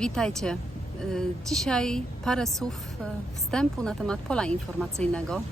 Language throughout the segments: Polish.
Witajcie. Y, Dzisiaj parę słów y, wstępu na temat pola informacyjnego.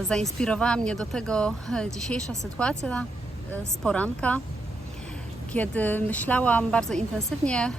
Y, Zainspirowała mnie do tego dzisiejsza sytuacja z poranka, kiedy myślałam bardzo intensywnie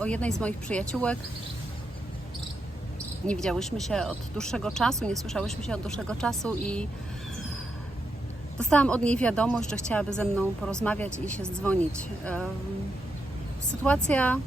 o jednej z moich przyjaciółek. Nie widziałyśmy się od dłuższego czasu, nie słyszałyśmy się od dłuższego czasu i dostałam od niej wiadomość, że chciałaby ze mną porozmawiać i się zdzwonić. Sytuacja,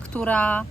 która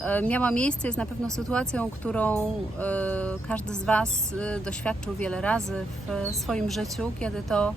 e, miała miejsce, jest na pewno sytuacją, którą e, każdy z Was e, doświadczył wiele razy w swoim życiu, kiedy to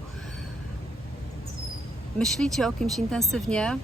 myślicie o kimś intensywnie,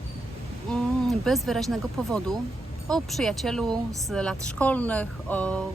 mm, bez wyraźnego powodu. O przyjacielu z lat szkolnych, o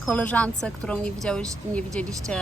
koleżance, którą nie, nie widzieliście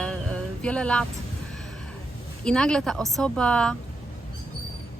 wiele lat. I nagle ta osoba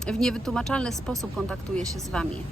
w niewytłumaczalny sposób kontaktuje się z Wami.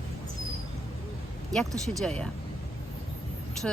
Jak to się dzieje? Czy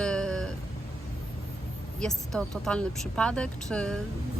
jest to totalny przypadek, czy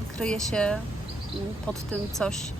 kryje się pod tym coś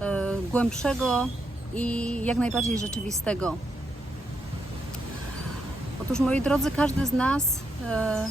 e, głębszego i jak najbardziej rzeczywistego? Otóż, moi drodzy, każdy z nas, e,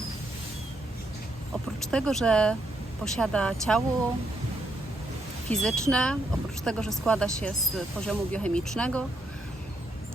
oprócz tego, że posiada ciało, fizyczne, oprócz tego, że składa się z poziomu biochemicznego,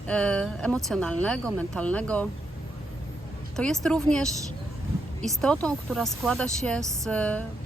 e, emocjonalnego, mentalnego, to jest również istotą, która składa się z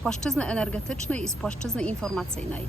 płaszczyzny energetycznej i z płaszczyzny informacyjnej.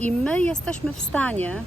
I my jesteśmy w stanie,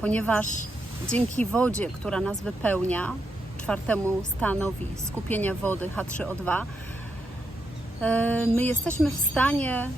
ponieważ dzięki wodzie, która nas wypełnia, czwartemu stanowi skupienia wody H3O2, e, my jesteśmy w stanie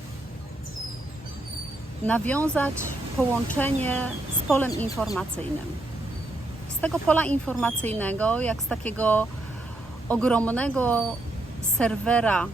nawiązać połączenie z polem informacyjnym. Z tego pola informacyjnego, jak z takiego ogromnego serwera,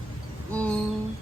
mm,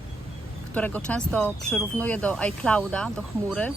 którego często przyrównuję do iClouda, do chmury,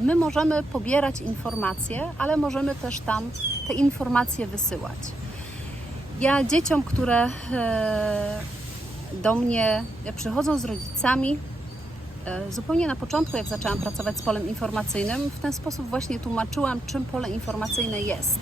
my możemy pobierać informacje, ale możemy też tam te informacje wysyłać. Ja dzieciom, które e, do mnie przychodzą z rodzicami, e, zupełnie na początku, jak zaczęłam pracować z polem informacyjnym, w ten sposób właśnie tłumaczyłam, czym pole informacyjne jest.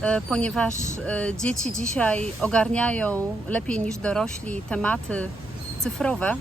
E, Ponieważ e, dzieci dzisiaj ogarniają lepiej niż dorośli tematy cyfrowe,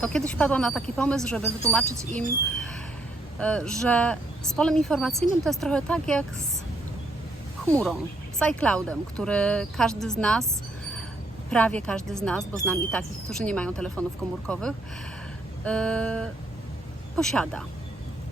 to kiedyś padłam na taki pomysł, żeby wytłumaczyć im, e, że z polem informacyjnym to jest trochę tak jak z chmurą, z iCloudem, który każdy z nas, prawie każdy z nas, bo znam i takich, którzy nie mają telefonów komórkowych, e, posiada.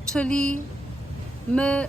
Czyli my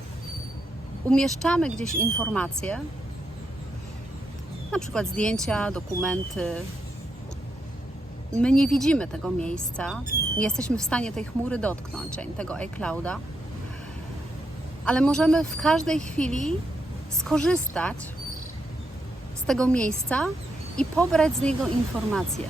umieszczamy gdzieś informacje, na przykład zdjęcia, dokumenty. My nie widzimy tego miejsca, nie jesteśmy w stanie tej chmury dotknąć, ani tego iClouda, ale możemy w każdej chwili skorzystać z tego miejsca i pobrać z niego informacje.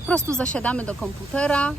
Po prostu zasiadamy do komputera,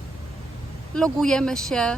logujemy się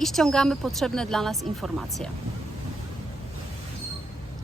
i ściągamy potrzebne dla nas informacje.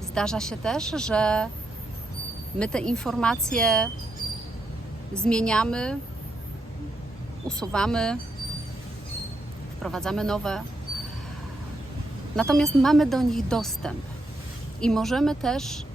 Zdarza się też, że my te informacje zmieniamy, usuwamy, wprowadzamy nowe. Natomiast mamy do nich dostęp i możemy też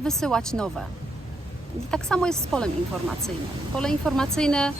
wysyłać nowe. I tak samo jest z polem informacyjnym. Pole informacyjne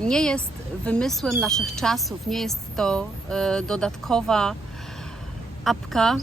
nie jest wymysłem naszych czasów, nie jest to e, dodatkowa apka,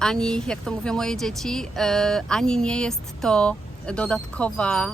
ani, jak to mówią moje dzieci, e, ani nie jest to dodatkowa e,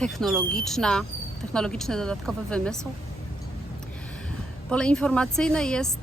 technologiczna, technologiczny dodatkowy wymysł. Pole informacyjne jest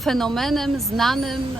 fenomenem znanym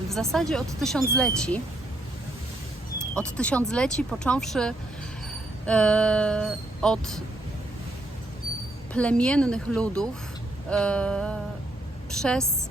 w zasadzie od tysiącleci. Od tysiącleci, począwszy e, od plemiennych ludów e, przez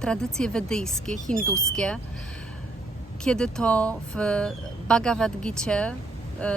tradycje wedyjskie, hinduskie, kiedy to w Bhagavad Gita, e,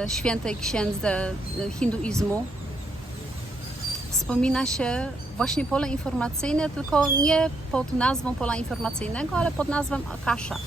świętej księdze hinduizmu, wspomina się właśnie pole informacyjne, tylko nie pod nazwą pola informacyjnego, ale pod nazwą Akasha.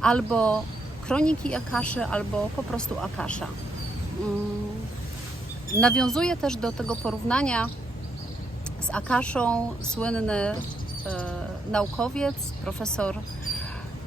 Albo kroniki Akaszy, albo po prostu Akasha. Mm. Nawiązuje też do tego porównania z Akaszą słynny e, naukowiec, profesor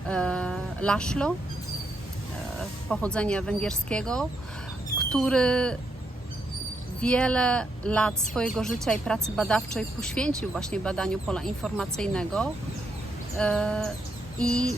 e, Laszlo, e, pochodzenia węgierskiego, który wiele lat swojego życia i pracy badawczej poświęcił właśnie badaniu pola informacyjnego e, i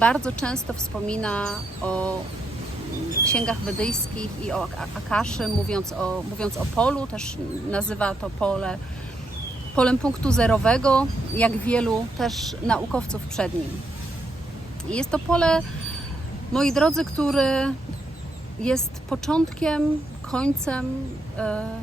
bardzo często wspomina o księgach wedyjskich i o Ak- Akaszy, mówiąc o, mówiąc o polu, też nazywa to pole polem punktu zerowego, jak wielu też naukowców przed nim. Jest to pole, moi drodzy, który jest początkiem, końcem e,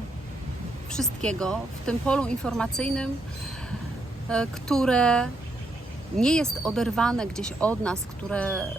wszystkiego w tym polu informacyjnym, e, które nie jest oderwane gdzieś od nas, które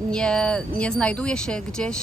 nie, nie znajduje się gdzieś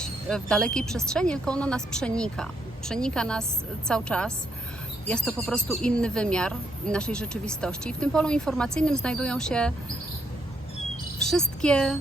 w dalekiej przestrzeni, tylko ono nas przenika. Przenika nas cały czas. Jest to po prostu inny wymiar naszej rzeczywistości. W tym polu informacyjnym znajdują się wszystkie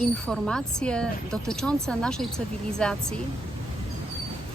informacje dotyczące naszej cywilizacji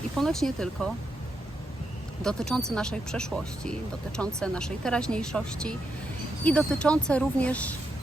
i ponoć nie tylko, dotyczące naszej przeszłości, dotyczące naszej teraźniejszości i dotyczące również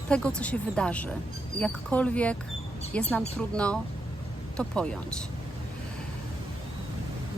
tego, co się wydarzy. Jakkolwiek jest nam trudno to pojąć.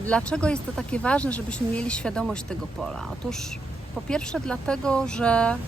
Dlaczego jest to takie ważne, żebyśmy mieli świadomość tego pola? Otóż po pierwsze dlatego, że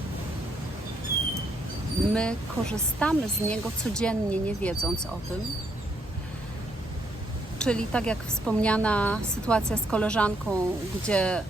my korzystamy z niego codziennie, nie wiedząc o tym. Czyli tak jak wspomniana sytuacja z koleżanką, gdzie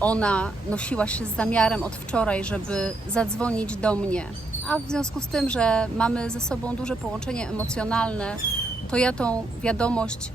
ona nosiła się z zamiarem od wczoraj, żeby zadzwonić do mnie, a w związku z tym, że mamy ze sobą duże połączenie emocjonalne, to ja tą wiadomość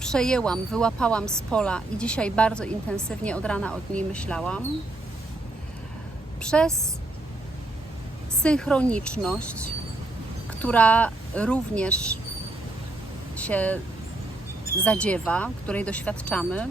przejęłam, wyłapałam z pola i dzisiaj bardzo intensywnie od rana od niej myślałam. Przez synchroniczność, która również się zadziewa, której doświadczamy,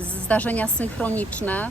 zdarzenia synchroniczne,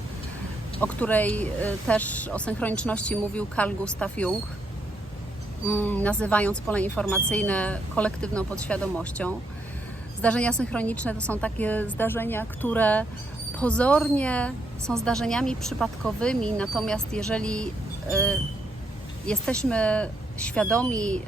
o której y, też o synchroniczności mówił Carl Gustav Jung, mm, nazywając pole informacyjne kolektywną podświadomością. Zdarzenia synchroniczne to są takie zdarzenia, które pozornie są zdarzeniami przypadkowymi, natomiast jeżeli y, jesteśmy świadomi y,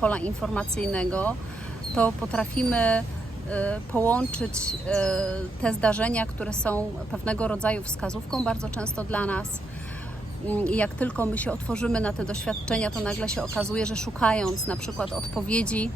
pola informacyjnego, to potrafimy y, połączyć te zdarzenia, które są pewnego rodzaju wskazówką bardzo często dla nas. Mm, I jak tylko my się otworzymy na te doświadczenia, to nagle się okazuje, że szukając na przykład odpowiedzi,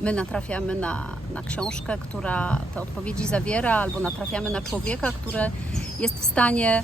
my natrafiamy na, na książkę, która te odpowiedzi zawiera, albo natrafiamy na człowieka, który jest w stanie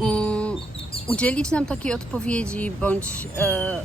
um, udzielić nam takiej odpowiedzi, bądź e,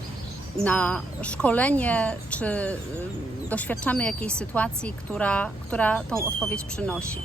na szkolenie, czy y, doświadczamy jakiejś sytuacji, która, która tą odpowiedź przynosi.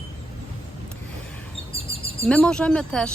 My możemy też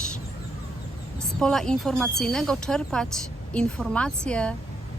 z pola informacyjnego czerpać informacje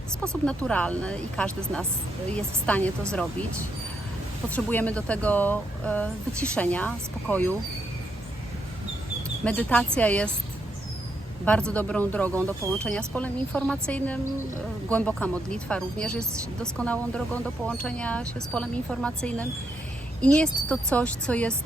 w sposób naturalny i każdy z nas jest w stanie to zrobić. Potrzebujemy do tego e, wyciszenia, spokoju. Medytacja jest bardzo dobrą drogą do połączenia z polem informacyjnym. E, Głęboka modlitwa również jest doskonałą drogą do połączenia się z polem informacyjnym. I nie jest to coś, co jest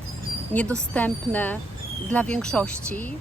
niedostępne dla większości.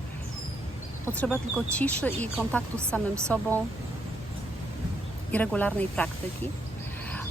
Potrzeba tylko ciszy i kontaktu z samym sobą i regularnej praktyki.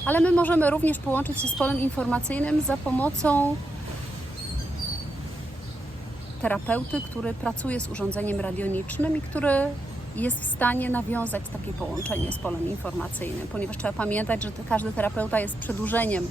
Ale my możemy również połączyć się z polem informacyjnym za pomocą terapeuty, który pracuje z urządzeniem radionicznym i który jest w stanie nawiązać takie połączenie z polem informacyjnym, ponieważ trzeba pamiętać, że każdy terapeuta jest przedłużeniem,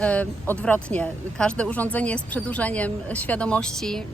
e, odwrotnie, każde urządzenie jest przedłużeniem świadomości e,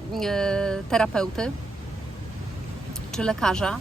terapeuty czy lekarza,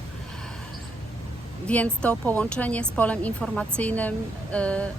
więc to połączenie z polem informacyjnym e,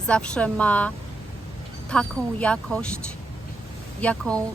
zawsze ma taką jakość, jaką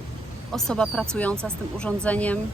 osoba pracująca z tym urządzeniem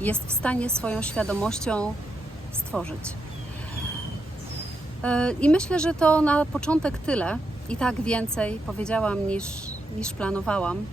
jest w stanie swoją świadomością stworzyć. E, I myślę, że to na początek tyle. I tak więcej powiedziałam niż, niż planowałam,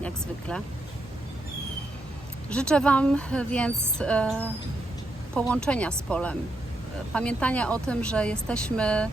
jak zwykle. Życzę Wam więc e, połączenia z polem pamiętania o tym, że jesteśmy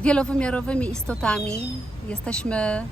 wielowymiarowymi istotami, jesteśmy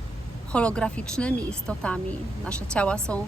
holograficznymi istotami. Nasze ciała są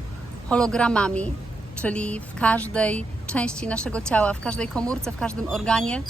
hologramami, czyli w każdej części naszego ciała, w każdej komórce, w każdym organie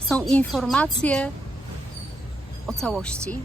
są informacje o całości.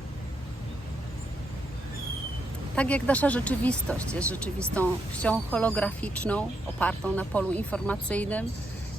Tak jak nasza rzeczywistość jest rzeczywistością holograficzną, opartą na polu informacyjnym,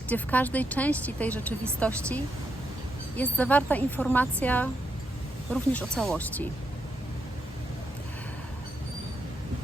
gdzie w każdej części tej rzeczywistości jest zawarta informacja również o całości.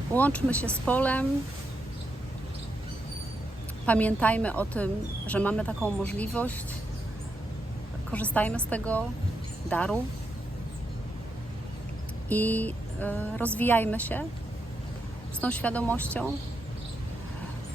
Łączmy się z polem. Pamiętajmy o tym, że mamy taką możliwość. Korzystajmy z tego daru i rozwijajmy się z tą świadomością,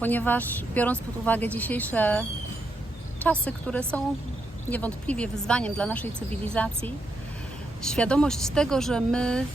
ponieważ biorąc pod uwagę dzisiejsze czasy, które są niewątpliwie wyzwaniem dla naszej cywilizacji, świadomość tego, że my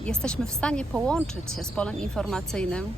jesteśmy w stanie połączyć się z polem informacyjnym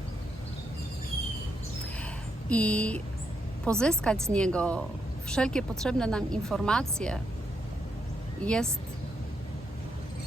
i pozyskać z niego wszelkie potrzebne nam informacje, jest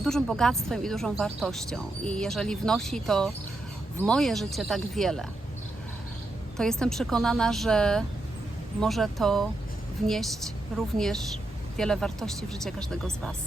dużym bogactwem i dużą wartością. I jeżeli wnosi to w moje życie tak wiele, to jestem przekonana, że może to wnieść również wiele wartości w życie każdego z Was.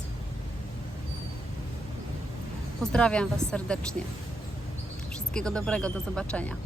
Pozdrawiam Was serdecznie. Wszystkiego dobrego, do zobaczenia.